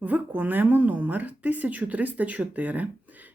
Виконуємо номер 1304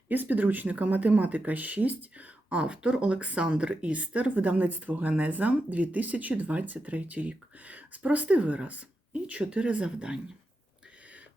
із підручника Математика 6, автор Олександр Істер, видавництво Генеза 2023 рік. Спрости вираз і 4 завдання.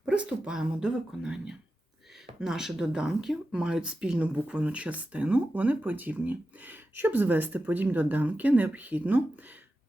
Приступаємо до виконання. Наші доданки мають спільну буквену частину, вони подібні. Щоб звести подібні доданки, необхідно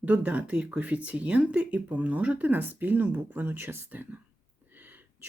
додати їх коефіцієнти і помножити на спільну буквену частину.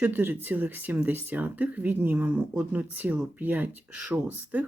4,7 віднімемо 1,5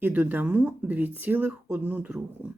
і додамо 2,1 другу.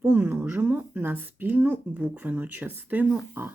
Помножимо на спільну буквену частину А.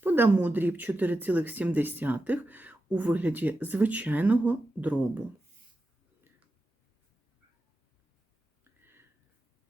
Подамо дріб 4,7 у вигляді звичайного дробу.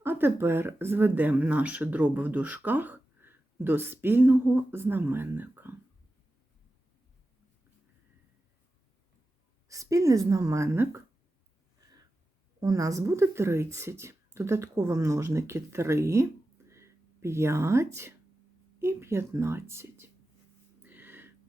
А тепер зведемо наші дроби в дужках до спільного знаменника. Спільний знаменник у нас буде 30. Додатково множники 3, 5 і 15.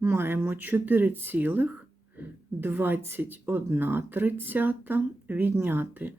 Маємо 4,21 відняти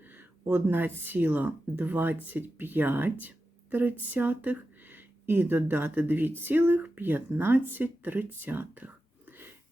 1,25 і додати 2,15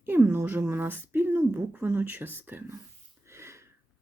і множимо на спільну буквену частину.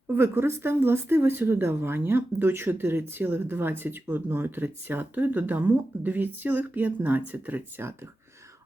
Використаємо властивості додавання до 4,21 додамо 2,15,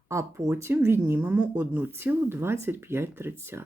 а потім віднімемо 1,25.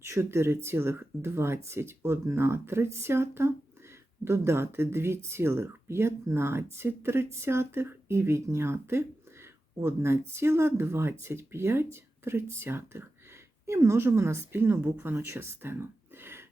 4,21 додати 2,15 і відняти 1,25 і множимо на спільну буквену частину.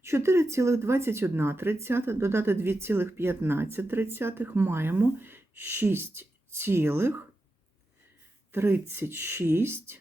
4,21 додати 2,15 маємо 6,36.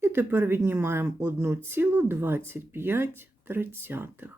І тепер віднімаємо 1,25.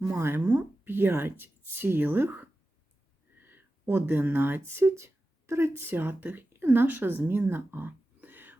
Маємо 5,11 і наша змінна А.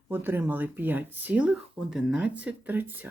Отримали 5,11.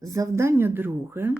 Завдання друге.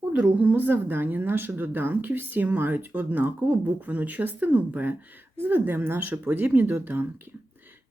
У другому завданні наші доданки всі мають однакову буквену частину Б. Зведемо наші подібні доданки.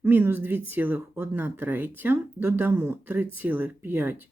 Мінус 2,1 третя, додамо 3,5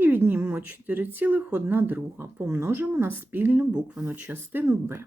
і віднімемо 4,1 друга. Помножимо на спільну буквену частину Б.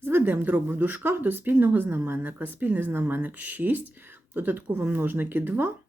Зведемо дроби в дужках до спільного знаменника. Спільний знаменник 6, додаткові множники 2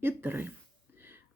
і 3.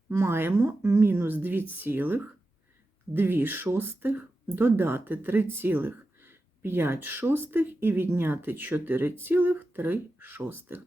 Маємо мінус 2,2 шостих, додати 3,5 шостих і відняти 4,3 шостих.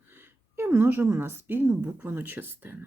І множимо на спільну буквену частину.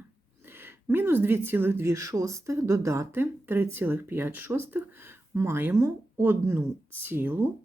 Мінус 2,2 шостих додати 3,5 шостих маємо 1 цілу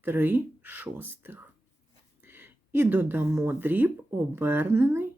3 шостих. І додамо дріб обернений,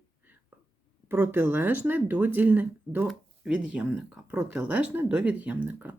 протилежний до, дільни... до від'ємника. Протилежний до від'ємника.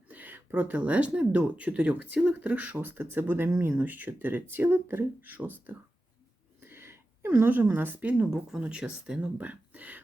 Протилежний до 4,3 шостих. Це буде мінус 4,3 шостих. І множимо на спільну буквену частину b.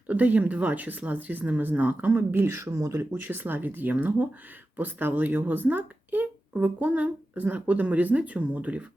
Додаємо два числа з різними знаками, більший модуль у числа від'ємного, поставили його знак і виконуємо, знаходимо різницю модулів.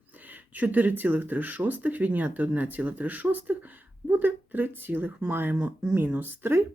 4,3 відняти 1,3 буде 3, цілих. маємо мінус 3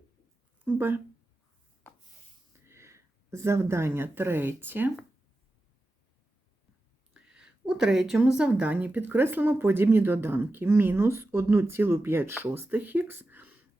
b. Завдання третє. У третьому завданні підкреслимо подібні доданки мінус 1,5х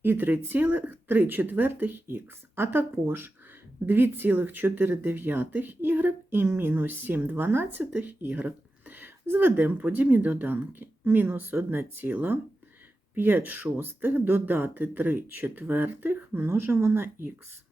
і 3,3х, а також 2,4y і мінус 7,12y. Зведемо подібні доданки. Мінус 1,5 шостих додати 3 четвертих множимо на х.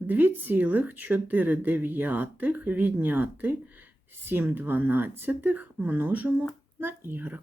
2,4 відняти 7 дванадцятих множимо на y.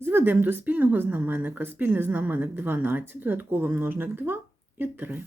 Зведемо до спільного знаменника. Спільний знаменник 12, додатковий множник 2 і 3.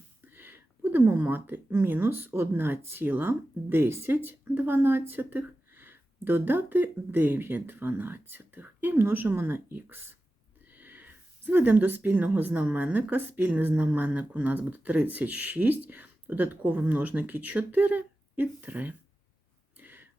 будемо мати мінус 1,10 додати 9 дванадцятих і множимо на х. Зведемо до спільного знаменника. Спільний знаменник у нас буде 36, додаткові множники 4 і 3.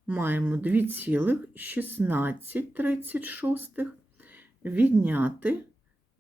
Маємо 2,1636 відняти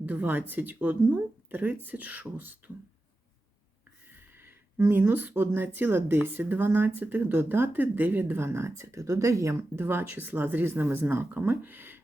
21,36. Мінус 1,10 додати 9 12. Додаємо два числа з різними знаками.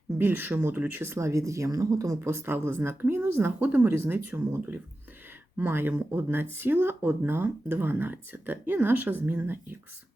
Більше модулю числа від'ємного, тому поставили знак мінус, знаходимо різницю модулів. Маємо 1,1 і наша змінна х.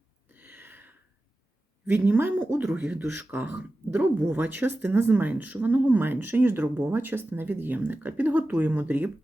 Віднімаємо у других дужках. Дробова частина зменшуваного менше, ніж дробова частина від'ємника. Підготуємо дріб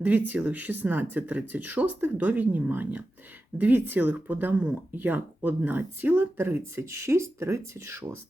2,1636 до віднімання. 2 цілих подамо як 1,3636.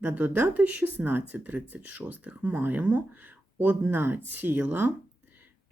Та додати 1636 маємо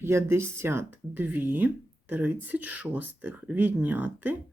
1,5236 відняти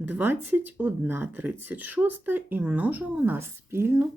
21,36 і множимо на спільну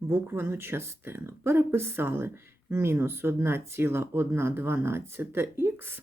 буквену частину. Переписали мінус 1,112х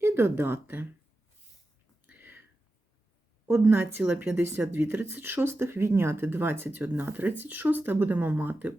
і додати 1,5236 відняти 21,36 будемо мати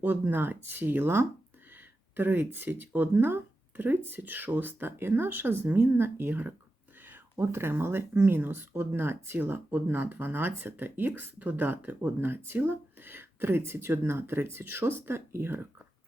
1,3136 і наша змінна y. Отримали мінус 1,112х додати 1,3136 y.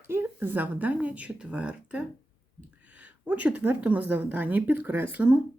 І завдання четверте. У четвертому завданні підкреслимо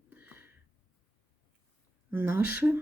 наші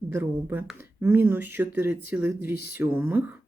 дроби. Мінус 4,2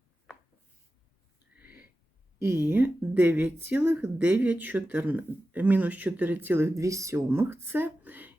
і 9,914. Мінус 4,2 це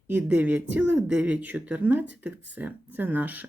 і 9,914 це. Це наші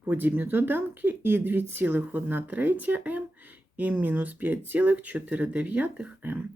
подібні доданки, і 2,1 м, і мінус 5,49 м.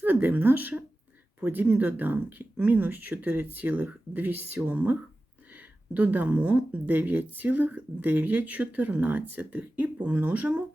Зведемо наші подібні доданки. Мінус 4,2 додамо 9,914 і помножимо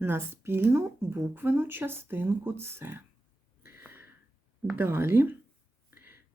на спільну буквену частинку С. Далі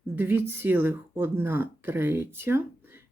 2,1 третя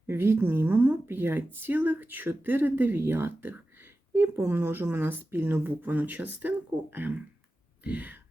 віднімемо 5,4 і помножимо на спільну буквену частинку М.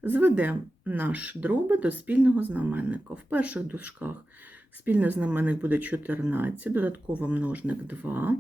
Зведемо наш дроби до спільного знаменника. В перших дужках спільний знаменник буде 14, додатковий множник 2.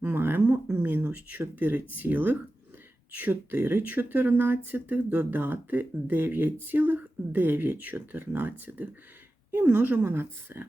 Маємо мінус 4,414 додати 9,914 і множимо на це.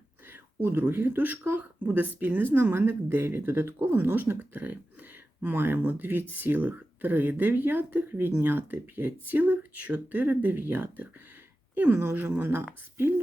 У других дужках буде спільний знаменник 9, додатковий множник 3. Маємо 2,3 відняти 5,4 і множимо на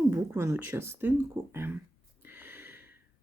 спільну буквену частинку М.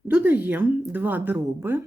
Додаємо два дроби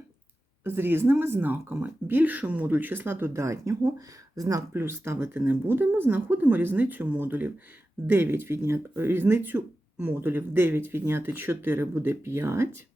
з різними знаками. Більше модуль числа додатнього, знак плюс ставити не будемо, знаходимо різницю модулів. 9 відняти, різницю модулів 9 відняти 4 буде 5.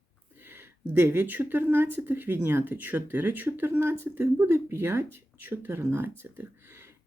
9 чотирнадцятих відняти 4 чотирнадцятих буде 5 чотирнадцятих.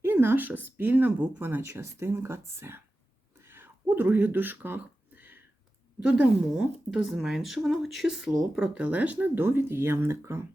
І наша спільна буквена частинка С. У других дужках додамо до зменшуваного число протилежне до від'ємника.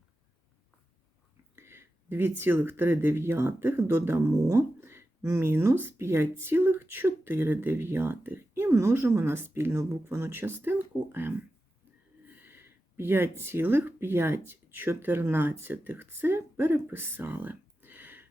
2,3 додамо мінус 5,4 і множимо на спільну буквену частинку М. 5,5 це переписали.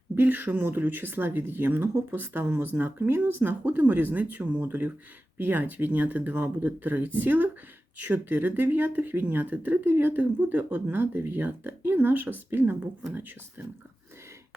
Більше модулю числа від'ємного поставимо знак мінус, знаходимо різницю модулів. 5 відняти 2 буде 3 цілих, 4 дев'ятих відняти 3 дев'ятих буде 1 дев'ята. І наша спільна буквена частинка.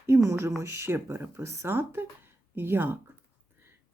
І можемо ще переписати, як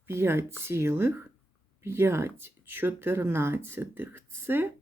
5,5 це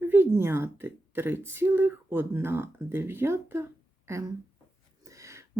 відняти 3,1 м.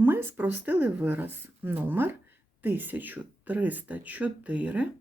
Ми спростили вираз номер 1304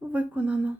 Виконано.